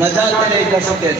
নাজাতের এই দশকের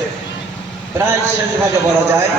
প্রায় শেষ ভাগে বলা যায়,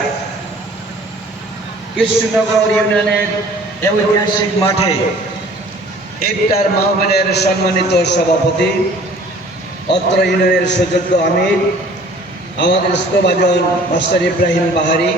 কৃষ্ণনগর ইউনিয়নের ঐতিহাসিক মাঠে ইফতার মাহবিলের সম্মানিত সভাপতি, অত্র ইউনিয়নের সুযোগ্য আমির, আমাদের স্তভাজন মাস্টার ইব্রাহিম বাহারি।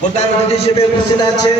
প্রধান অতিথি হিসেবে উপস্থিত আছে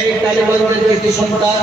এই কালীগঞ্জের কৃতি সন্তান,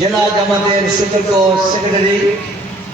জেলা জামাতের সুযোগ্য সেক্রেটারি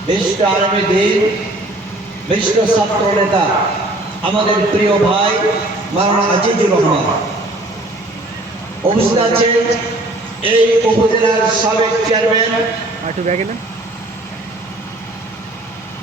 বিশিষ্ট আলমী দিন বিশিষ্ট ছাত্র নেতা আমাদের প্রিয় ভাই মাওলানা আজিজুর রহমান। উপস্থিত আছে এই উপজেলার সাবেক চেয়ারম্যান একটু ব্যাগে না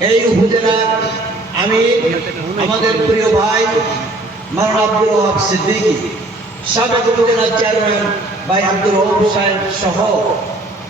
এই উপজেলার আমি আমাদের প্রিয় ভাই মাওলানা আব্দুল ওয়াহাব সিদ্দিকী সাবেক উপজেলার চেয়ারম্যান ভাই আব্দুল ওয়াহাব সাহেব সহ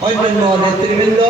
অন্যান্য নেতৃবৃন্দ।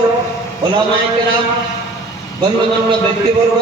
ওলামায়ে কেরাম গণ্যমান্য ব্যক্তিবর্গ,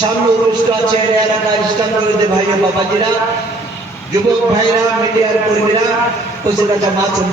সামনে উপস্থিত যুবক ভাইরা, মিডিয়ার কর্মীরা আছে মাছুম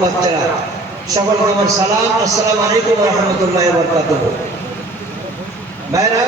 ভাইরা,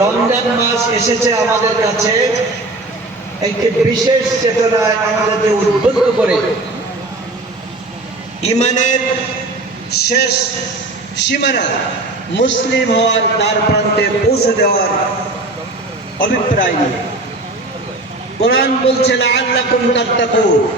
রমজান মাস এসেছে আমাদের কাছে একটি বিশেষ চেতনায় আমাদেরকে উদ্বুদ্ধ করে। ইমানের শেষ সীমানা মুসলিম হওয়ার দ্বার প্রান্তে পৌঁছে দেওয়ার অভিপ্রায় নিয়ে। কোরআন বলছে আল্লাহ তাত্তাকুন।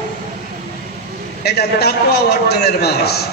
এটা তাকওয়া অর্জনের মাস।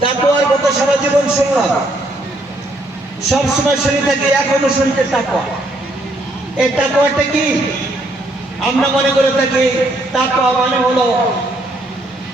তাকওয়ার কথা সারা জীবন শুনলাম। সবসময় শুনে থাকি, এখনও শুনতে তাকওয়া। এই তাকওয়াটা কি? আমরা মনে করে থাকি, তাকওয়া মানে হলো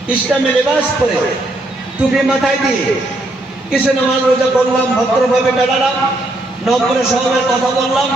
ইসলামে লেবাস পরে। টুপি মাথায় দিয়ে কিছু নামাজ রোজা করলাম, ভদ্রভাবে বেড়ালাম, নম্বরে সহবের কথা বললাম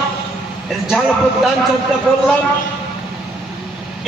ঝাড়পুর দান চর্চা করলাম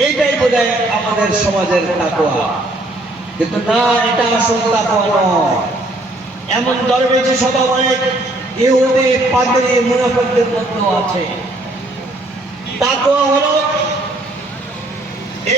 এইটাই বোধ আমাদের সমাজের তাকওয়া। কিন্তু না, এটা আসল তাকওয়া নয়। এমন দরবেজি সভা অনেক ইহুদি, পাদ্রী, মুনাফিকদের মধ্যেও আছে। তাকওয়া হলো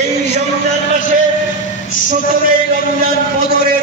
এই রমজান মাসে সতেরোই রমজান প্রান্তরে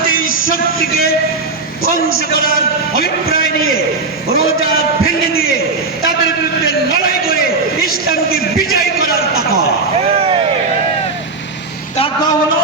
তাগুতি শক্তিকে ধ্বংস করার অভিপ্রায় নিয়ে, রোজা ভেঙে দিয়ে তাদের বিরুদ্ধে লড়াই করে ইসলামকে বিজয় করার তাকওয়া। তাকওয়া হলো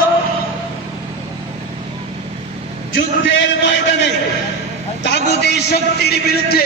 যুদ্ধের ময়দানে তাগুতি শক্তির বিরুদ্ধে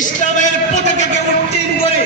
ইসলামের পতাকাকে উত্তীর্ণ করে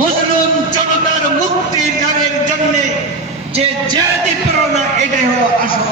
মুসলিম জনতার মুক্তির দানের জন্য যে জাতি প্রেরণা, এটাই হলো আসল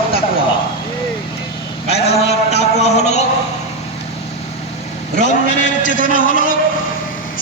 আমার তাকওয়া হলো, রমজানের চেতনা হলো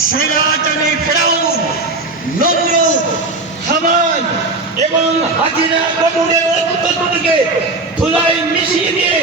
সৈরাচারী ফেরাউন নমরুদ হামান এবং হাজিরা কবুলের অত্যন্তকে ধুলাই মিশিয়ে দিয়ে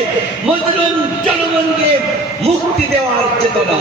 মজলুম জনগণকে মুক্তি দেওয়ার চেতনা।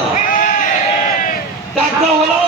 তাকওয়া হলো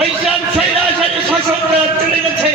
ওই সব সৈরাচারী শাসকরা চলে গেছে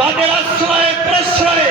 তাদের আশ্রয়ে প্রশ্রয়ে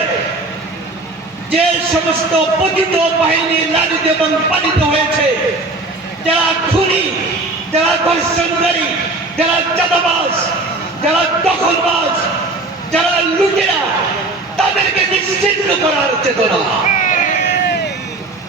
যে সমস্ত পতিত বাহিনী লালিত এবং পালিত হয়েছে। যারা খুনি, যারা ধর্ষণকারী, যারা চাঁদাবাজ, যারা দখলবাজ, যারা লুটেরা, তাদেরকে নিশ্চিন্ন করার চেতনা।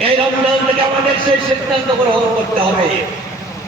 এই রমজান থেকে আমাদের সেই সিদ্ধান্ত গ্রহণ করতে হবে।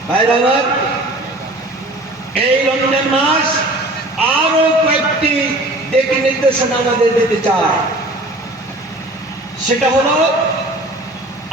ভাইরা এই রমজান মাস আরও কয়েকটি দিক নির্দেশনা আমাদের দিতে চায়। সেটা হলো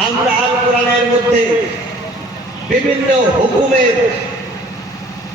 আমরা আল কোরআনের মধ্যে বিভিন্ন হুকুমের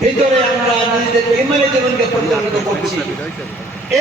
ভিতরে আমরা নিজেদের ইমানে জীবনকে পরিচালিত করছি।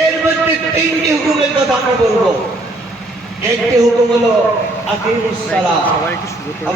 এর মধ্যে তিনটি হুকুমের কথা আমরা বলব। একটি হুকুম হলো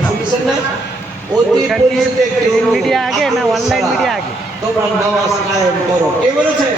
শুনছেন না? অতি পরিচিত একটি হুকুম আগে না অনলাইন মিডিয়া আগে? তোমরা নামাজ কায়েম করো। কে বলেছে?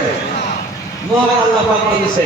মহান আল্লাহ পাক বলেছে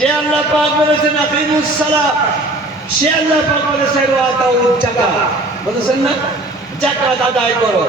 যে আল্লাহ পাক বলেছেন আকিমুস সালাহ সে আল্লাহ পাক বলেছেন ওয়াতাউ জাকাত বলেছেন না? জাকাত আদায় করো।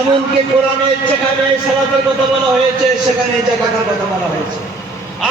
এমনকি কোরআনে যেখানে সালাতের কথা বলা হয়েছে, সেখানে জাকাতের কথা বলা হয়েছে।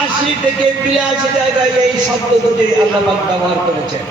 আশি থেকে বিরাশি জায়গায় এই শব্দ দুটি আল্লাহ পাক ব্যবহার করেছেন।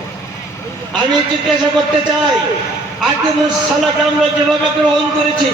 আমি জিজ্ঞাসা করতে চাই আকিমুস সালাত আমরা যেভাবে গ্রহণ করেছি,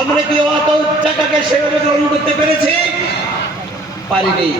আমরা কি অত টাকাকে সেভাবে গ্রহণ করতে পেরেছি? পারিনি।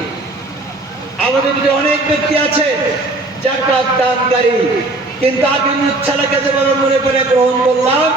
আমাদের মধ্যে অনেক ব্যক্তি আছে জাকাত দানকারী কিন্তু আকিম উচ্ছালাকে যেভাবে মনে করে গ্রহণ করলাম,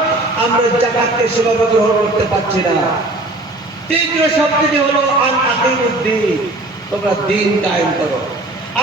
আমরা জাকাতকে সেভাবে গ্রহণ করতে পারছি না। তৃতীয় শব্দটি হলো, আন আকিমুদ্দিন। তোমরা দিন কায়েম করো।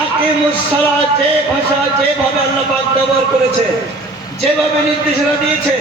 আকিমুসসালা যে ভাষা যেভাবে আল্লাহ পাক ব্যবহার করেছে, যেভাবে নির্দেশনা দিয়েছেন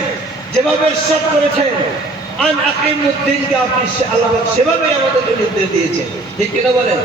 যেভাবে সব করেছেন আন আকিমুদ্দিনকে আপনি আল্লাহ পাক সেভাবেই আমাদেরকে নির্দেশ দিয়েছে। ঠিক কিনা বলেন?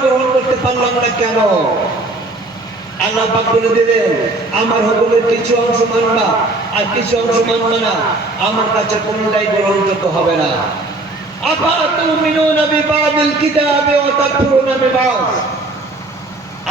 গ্রহণ করতে না আমার হুকুমের কিছু অংশ মানবা আর কিছু অংশ মানবা না। আমার কাছে কোনটাই গ্রহণযোগ্য হবে না।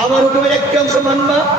আমার হুকুমের একটি অংশ মানবা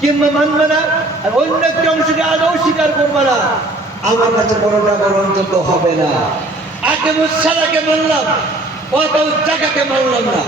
কিংবা মানবে না, আর অন্য একটি অংশকে আদৌ স্বীকার করবে না। আমার কাছে কোনোটা গ্রহণযোগ্য হবে না। আগে মুসালাকে মানলাম অত জায়গাকে মানলাম না।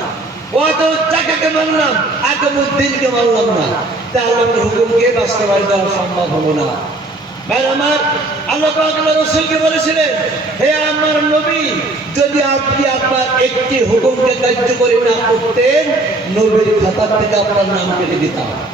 অত জায়গাকে মানলাম আগে মুদ্দিনকে মানলাম না। তাহলে হুকুমকে বাস্তবায়ন করা সম্ভব হলো না। আমার, আল্লাহ বলেছিলেন, হে আমার নবী, যদি আপনি আপনার একটি হুকুমকে কার্যকরী না করতেন, নবীর খাতার থেকে আপনার নাম কেটে দিতাম।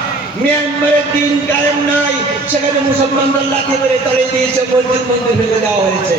মিয়ানমারে দিন কায়েম নাই। সেখানে মুসলমানদের লাঠি মেরে তাড়িয়ে দিয়েছে, মসজিদ মন্দির ফেলে দেওয়া হয়েছে।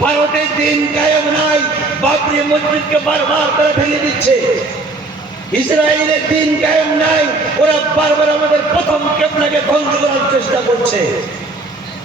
ভারতে দিন কায়েম নাই বাবরি মসজিদকে বারবার করে ভেঙে দিচ্ছে। ইসরায়েলের দিন কায়েম নাই, ওরা বারবার আমাদের প্রথম কেবলাকে ধ্বংস করার চেষ্টা করছে।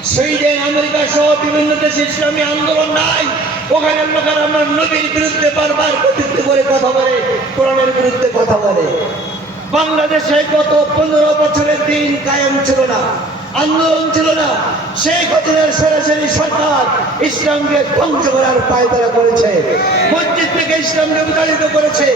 সুইডেন, আমেরিকা সহ বিভিন্ন দেশে ইসলামী আন্দোলন নাই। ওখানে লোকেরা আমার নবীর বিরুদ্ধে বারবার কটূক্তি করে কথা বলে, কোরআনের বিরুদ্ধে কথা বলে। বাংলাদেশে গত পনেরো বছরের দিন কায়েম ছিল না, আন্দোলন ছিল না। সেই হাসিনার সরাসরি সরকার ইসলামকে ধ্বংস করার পায়তারা করেছে। মসজিদ থেকে ইসলামকে বিতাড়িত করেছে।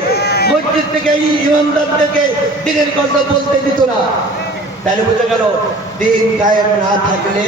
মসজিদ থেকে ইমানদারদেরকে দিনের কথা বলতে দিত না। তাহলে বোঝা গেল, দিন কায়েম না থাকলে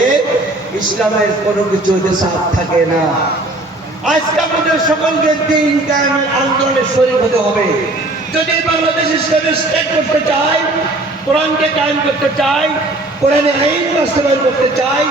ইসলামের কোনো কিছু সাথ থাকে না। আজকে আমাদের সকলকে দিন কায়েমের আন্দোলনে শরীর হতে হবে। যদি বাংলাদেশ ইসলামের স্টেট করতে চাই কোরআনকে কায়েম করতে চাই কোরআনের আইন বাস্তবায়ন করতে চাই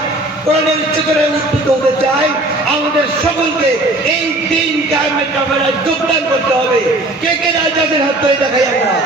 কোরআনের উচ্চতরে উদ্বুদ্ধ হতে চাই আমাদের সকলকে এই তিন কায়েমের কামেরায় যোগদান করতে হবে। কে কে রাজাদের হাত ধরে দেখাই আমরা?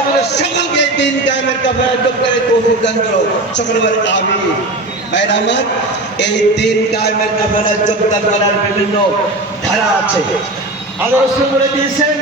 আমাদের সকলকে দিন কায়েমের কাফায় যোগদানের করো। ভাইরা আমার, এই দিন কায়েমের কাফায় যোগদান করার বিভিন্ন ধারা আছে। আল্লাহ রাসূল দিয়েছেন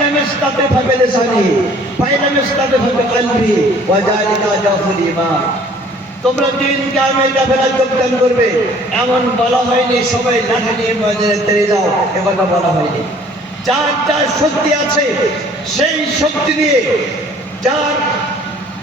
লাম ইস্তাতি ফাবিলিসানিহি ফাইন লাম ইস্তাতি ফাবিকলবিহি ওয়া যালিকা জাফুল ঈমান। তোমরা দিন কাফেলা যোগদান করবে। এমন বলা হয়নি, সবাই লাঠি নিয়ে ময়দানে যাও বলা হয়নি। যার যার শক্তি আছে, সেই শক্তি দিয়ে যার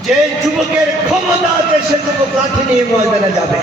যে যুবকের ক্ষমতা আছে, সে যুবক লাঠি নিয়ে ময়দানে যাবে।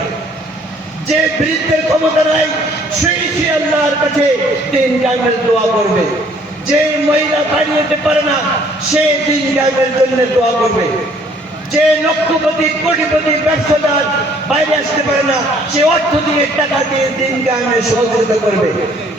যে বৃদ্ধের ক্ষমতা নাই সেই সে আল্লাহর কাছে দিন কামের দোয়া করবে। যে মহিলা বাড়ি যেতে পারে না, সে দিন কামের জন্য দোয়া করবে। যে লক্ষপতি, কোটিপতি, ব্যবসাদার বাইরে আসতে পারে না, সে অর্থ দিয়ে টাকা দিয়ে দিন কামে সহযোগিতা করবে।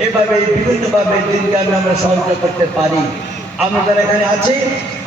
এভাবে বিভিন্নভাবে দিন কামে আমরা সহযোগিতা করতে পারি। আমরা যারা এখানে আছি,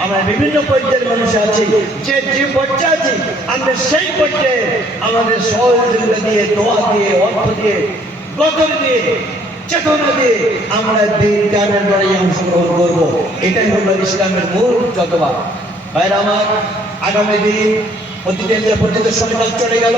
আমরা বিভিন্ন পর্যায়ের মানুষ আছি, যে যে পর্যায়ে আছি, আমরা সেই পর্যায়ে আমাদের সহযোগিতা দিয়ে, দোয়া দিয়ে, অর্থ দিয়ে গদর দিয়ে, চেতনা দিয়ে আমরা দিন কামের লড়াই অংশগ্রহণ করব। এটাই হলো ইসলামের মূল যতবা। ভাইরা আমার, আগামী দিন অতীতের যে পর্যন্ত সরকার চলে গেল,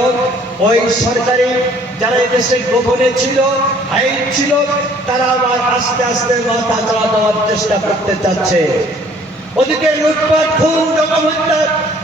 ওই সরকারি যারা এই দেশে গোপনে ছিল হাইট ছিল, তারা আবার আস্তে আস্তে মাথা চালা দেওয়ার চেষ্টা করতে চাচ্ছে। অতীতের লুটপাট, খুন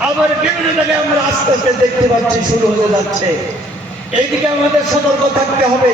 আবার বিভিন্ন জায়গায় আমরা আস্তে আস্তে দেখতে পাচ্ছি, শুরু হয়ে যাচ্ছে। এইদিকে আমাদের সতর্ক থাকতে হবে।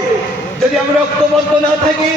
যদি আমরা ঐক্যবদ্ধ না থাকি,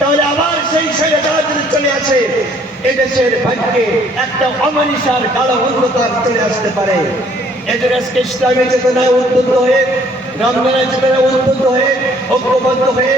তাহলে আবার সেই স্বৈরাচার যদি চলে আসে, এদেশের ভাগ্যে একটা অমানিসার কালো অন্ধকার চলে আসতে পারে। এদের আজকে ইসলামী চেতনায় উদ্বুদ্ধ হয়ে রমজানের চেতনায় উদ্বুদ্ধ হয়ে, ঐক্যবদ্ধ হয়ে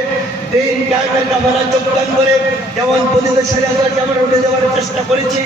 দিন কায়েমের কাফেলা যোগদান করে যেমন পতিত শরীয়তের যেমন উঠে যাওয়ার চেষ্টা করেছি,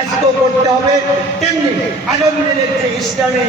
আজকেও করতে হবে। তেমনি আগামী দিনের যে ইসলামী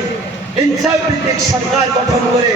ইনসাফ সরকার গঠন করে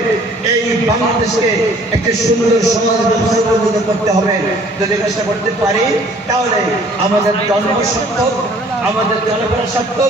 এই বাংলাদেশকে একটি সুন্দর সমাজ ব্যবস্থা পরিণত করতে হবে। যদি কাজটা করতে পারি, তাহলে আমাদের জন্ম আমাদের চলাফেরা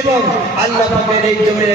এবং আল্লাহ পাকের এই জমির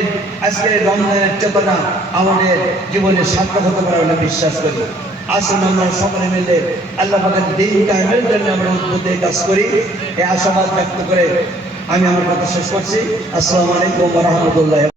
আজকের রমজানের চেতনা আমাদের জীবনে সার্থক হতে পারে বলে বিশ্বাস করি। আসুন আমরা সকলে মিলে আল্লাহ পাকের দিন কায়েমের জন্য আমরা উদ্বুদ্ধ কাজ করি। এই আশাবাদ ব্যক্ত করে আমি আমার কথা শেষ করছি। আসসালামু আলাইকুম রহমতুল্লাহ